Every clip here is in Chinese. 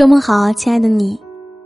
周末好，亲爱的你，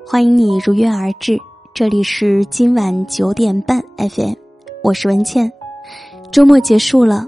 欢迎你如约而至。这里是今晚九点半 FM，我是文倩。周末结束了，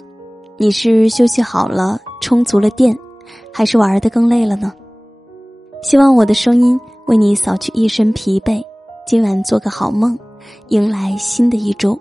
你是休息好了、充足了电，还是玩的更累了呢？希望我的声音为你扫去一身疲惫，今晚做个好梦，迎来新的一周。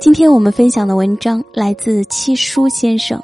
今天我们分享的文章来自七叔先生。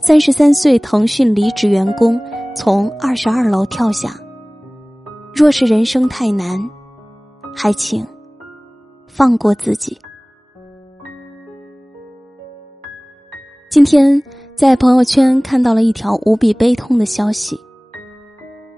三十三岁腾讯离职员工。从二十二楼跳下。若是人生太难，还请放过自己。今天在朋友圈看到了一条无比悲痛的消息：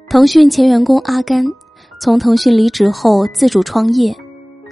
腾讯前员工阿甘从腾讯离职后自主创业，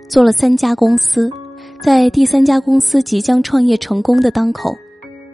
做了三家公司，在第三家公司即将创业成功的当口，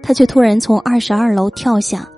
他却突然从二十二楼跳下。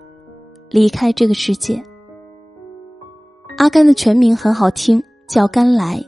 离开这个世界。阿甘的全名很好听，叫甘来，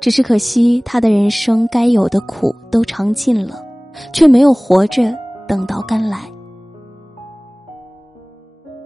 只是可惜他的人生该有的苦都尝尽了，却没有活着等到甘来。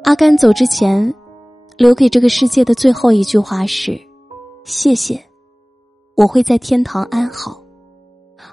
阿甘走之前，留给这个世界的最后一句话是：“谢谢，我会在天堂安好。”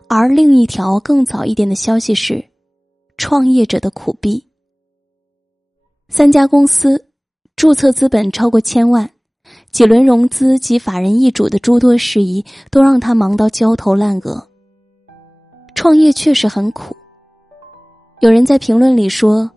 而另一条更早一点的消息是：创业者的苦逼。三家公司，注册资本超过千万，几轮融资及法人易主的诸多事宜，都让他忙到焦头烂额。创业确实很苦。有人在评论里说：“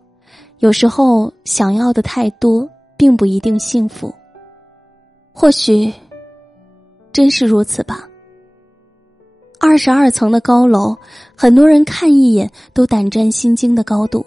有时候想要的太多，并不一定幸福。”或许真是如此吧。二十二层的高楼，很多人看一眼都胆战心惊的高度。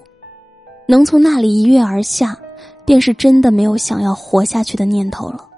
能从那里一跃而下，便是真的没有想要活下去的念头了。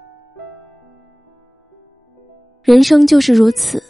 人生就是如此，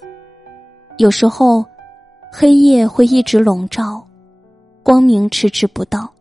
有时候，黑夜会一直笼罩，光明迟迟不到。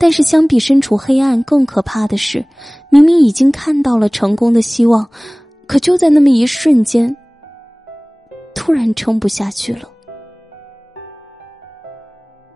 但是，相比身处黑暗，更可怕的是，明明已经看到了成功的希望，可就在那么一瞬间，突然撑不下去了。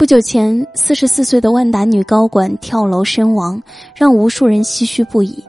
不久前，四十四岁的万达女高管跳楼身亡，让无数人唏嘘不已。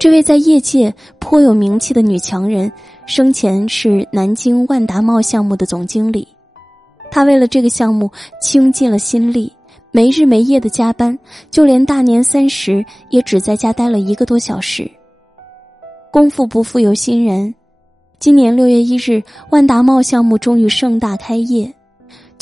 这位在业界颇有名气的女强人，生前是南京万达茂项目的总经理。她为了这个项目倾尽了心力，没日没夜的加班，就连大年三十也只在家待了一个多小时。功夫不负有心人，今年六月一日，万达茂项目终于盛大开业。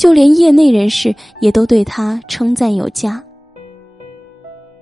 就连业内人士也都对他称赞有加。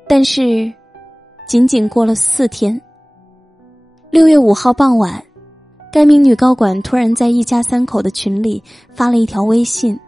但是，仅仅过了四天，六月五号傍晚，该名女高管突然在一家三口的群里发了一条微信：“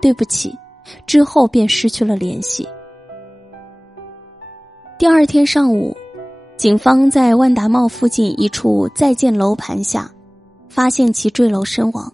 对不起。”之后便失去了联系。第二天上午，警方在万达茂附近一处在建楼盘下，发现其坠楼身亡。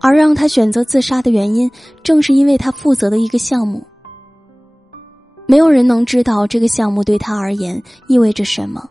而让他选择自杀的原因，正是因为他负责的一个项目。没有人能知道这个项目对他而言意味着什么。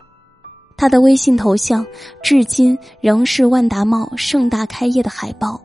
他的微信头像至今仍是万达茂盛大开业的海报，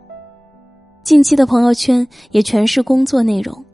近期的朋友圈也全是工作内容。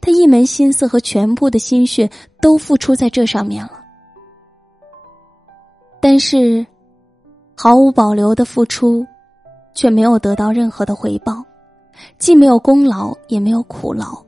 他一门心思和全部的心血都付出在这上面了，但是毫无保留的付出。却没有得到任何的回报，既没有功劳，也没有苦劳，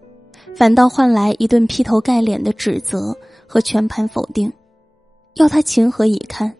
反倒换来一顿劈头盖脸的指责和全盘否定，要他情何以堪？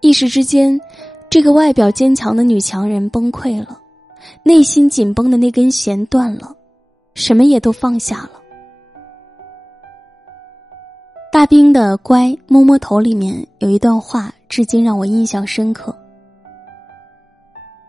一时之间，这个外表坚强的女强人崩溃了，内心紧绷的那根弦断了，什么也都放下了。大兵的《乖摸摸头》里面有一段话，至今让我印象深刻。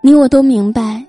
你我都明白，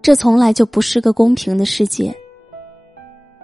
这从来就不是个公平的世界。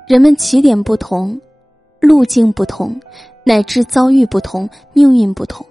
人们起点不同，路径不同，乃至遭遇不同，命运不同。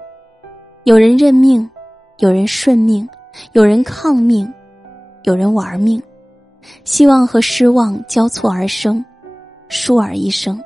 有人认命，有人顺命，有人抗命，有人玩命。希望和失望交错而生，倏尔一生。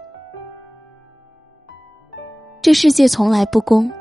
这世界从来不公，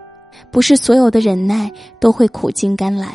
不是所有的忍耐都会苦尽甘来。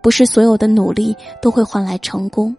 不是所有的努力都会换来成功，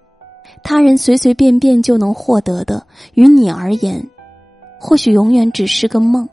他人随随便便就能获得的，于你而言，或许永远只是个梦。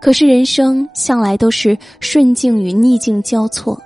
可是人生向来都是顺境与逆境交错，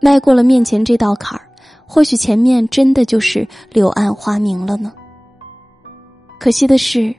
迈过了面前这道坎儿，或许前面真的就是柳暗花明了呢。可惜的是，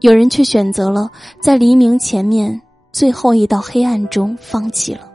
有人却选择了在黎明前面最后一道黑暗中放弃了。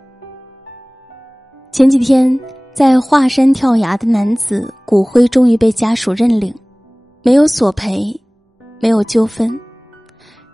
前几天，在华山跳崖的男子骨灰终于被家属认领，没有索赔，没有纠纷。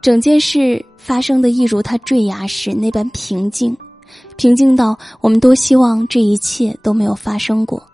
整件事发生的一如他坠崖时那般平静，平静到我们多希望这一切都没有发生过。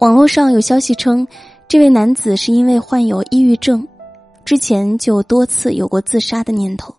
网络上有消息称，这位男子是因为患有抑郁症，之前就多次有过自杀的念头。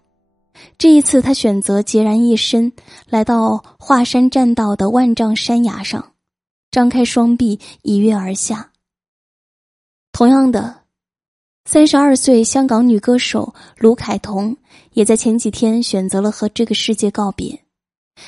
这一次，他选择孑然一身，来到华山栈道的万丈山崖上，张开双臂一跃而下。同样的。三十二岁香港女歌手卢凯彤也在前几天选择了和这个世界告别。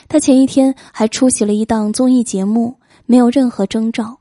她前一天还出席了一档综艺节目，没有任何征兆。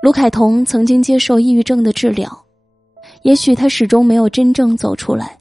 卢凯彤曾经接受抑郁症的治疗，也许她始终没有真正走出来。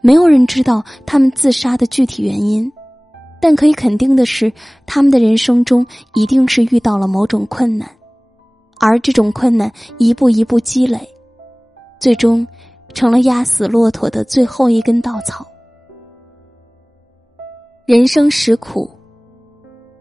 没有人知道他们自杀的具体原因，但可以肯定的是，他们的人生中一定是遇到了某种困难，而这种困难一步一步积累。最终，成了压死骆驼的最后一根稻草。人生实苦，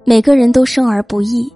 每个人都生而不易。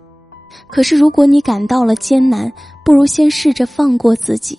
可是，如果你感到了艰难，不如先试着放过自己。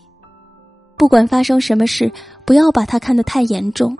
不管发生什么事，不要把它看得太严重，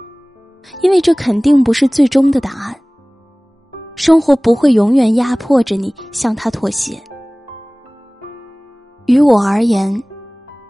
因为这肯定不是最终的答案。生活不会永远压迫着你向他妥协。于我而言。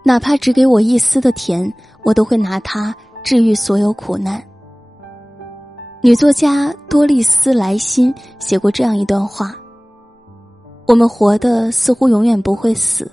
哪怕只给我一丝的甜，我都会拿它治愈所有苦难。女作家多丽丝·莱辛写过这样一段话：“我们活的似乎永远不会死，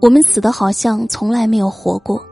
我们死的好像从来没有活过。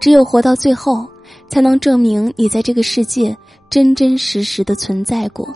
只有活到最后，才能证明你在这个世界真真实实的存在过。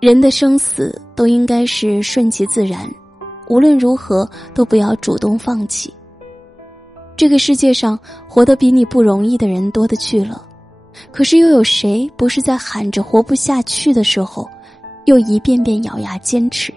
人的生死都应该是顺其自然。”无论如何，都不要主动放弃。这个世界上，活得比你不容易的人多的去了，可是又有谁不是在喊着活不下去的时候，又一遍遍咬牙坚持？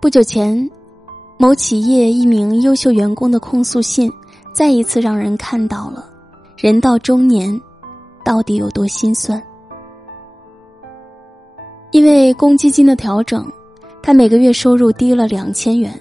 不久前，某企业一名优秀员工的控诉信，再一次让人看到了人到中年到底有多心酸。因为公积金的调整。他每个月收入低了两千元，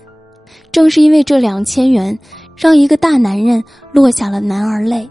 正是因为这两千元，让一个大男人落下了男儿泪，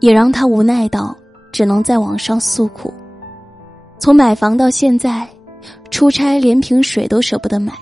也让他无奈到只能在网上诉苦。从买房到现在，出差连瓶水都舍不得买，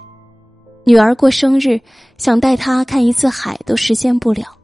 女儿过生日想带她看一次海都实现不了，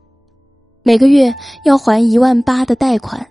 每个月要还一万八的贷款，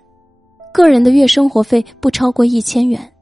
个人的月生活费不超过一千元。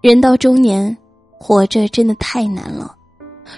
人到中年。活着真的太难了，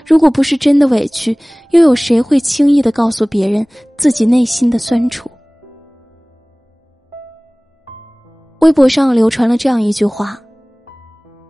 如果不是真的委屈，又有谁会轻易的告诉别人自己内心的酸楚？微博上流传了这样一句话：“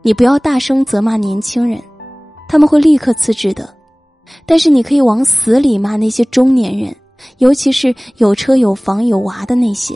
你不要大声责骂年轻人，他们会立刻辞职的；但是你可以往死里骂那些中年人，尤其是有车有房有娃的那些，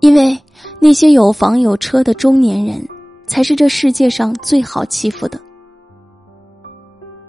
因为那些有房有车的中年人。”才是这世界上最好欺负的。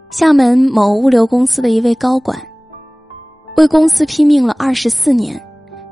厦门某物流公司的一位高管，为公司拼命了二十四年，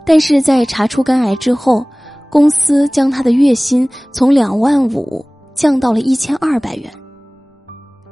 但是在查出肝癌之后，公司将他的月薪从两万五降到了一千二百元。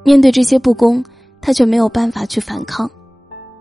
面对这些不公，他却没有办法去反抗，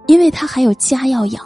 因为他还有家要养。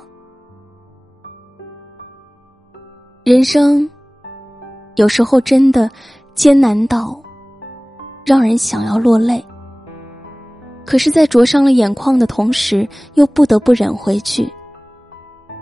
人生，有时候真的。艰难到让人想要落泪，可是，在灼伤了眼眶的同时，又不得不忍回去，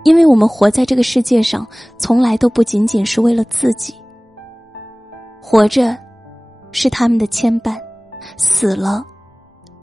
因为我们活在这个世界上，从来都不仅仅是为了自己。活着，是他们的牵绊；死了，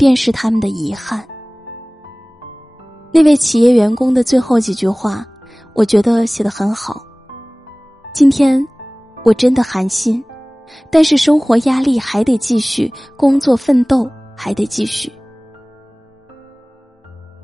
便是他们的遗憾。那位企业员工的最后几句话，我觉得写的很好。今天，我真的寒心。但是生活压力还得继续，工作奋斗还得继续。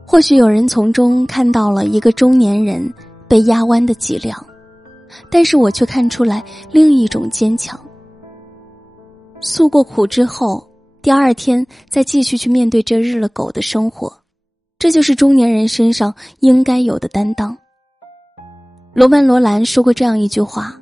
或许有人从中看到了一个中年人被压弯的脊梁，但是我却看出来另一种坚强。诉过苦之后，第二天再继续去面对这日了狗的生活，这就是中年人身上应该有的担当。罗曼·罗兰说过这样一句话：“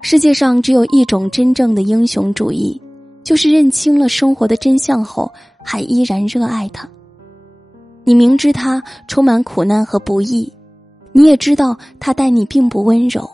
世界上只有一种真正的英雄主义，就是认清了生活的真相后，还依然热爱它。你明知它充满苦难和不易，你也知道它待你并不温柔。”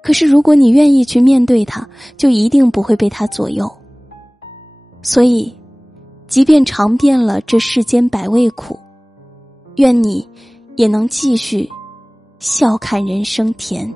可是，如果你愿意去面对它，就一定不会被它左右。所以，即便尝遍了这世间百味苦，愿你也能继续笑看人生甜。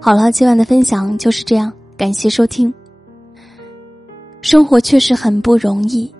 好了，今晚的分享就是这样，感谢收听。生活确实很不容易，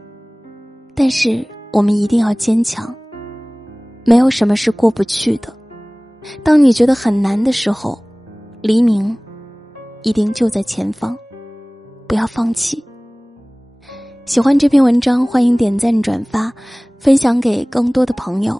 但是我们一定要坚强。没有什么是过不去的。当你觉得很难的时候，黎明一定就在前方。不要放弃。喜欢这篇文章，欢迎点赞转发，分享给更多的朋友。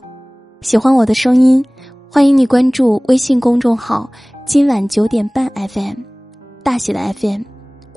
喜欢我的声音，欢迎你关注微信公众号“今晚九点半 FM”，大写的 FM。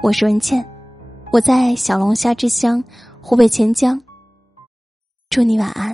我是文倩。我在小龙虾之乡湖北潜江，祝你晚安。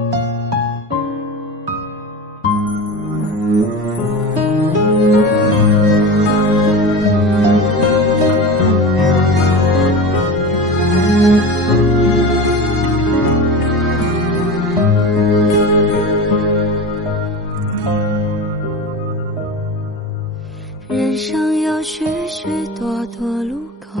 错路口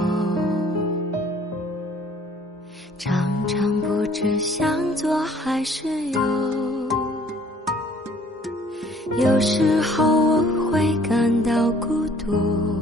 常常不知向左还是右。有时候我会感到孤独。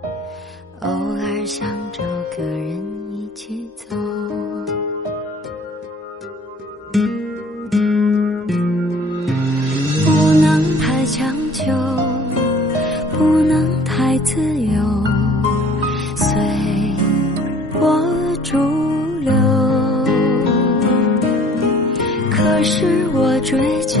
追求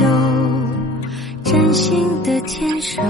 真心的牵手，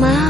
不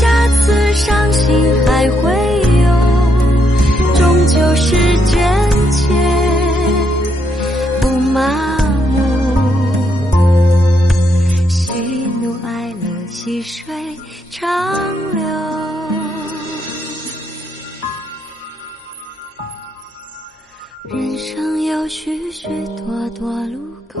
人生有许许多多路口，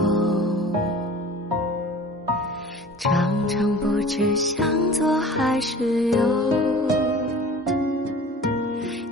常常不知向左还是右。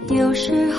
有时候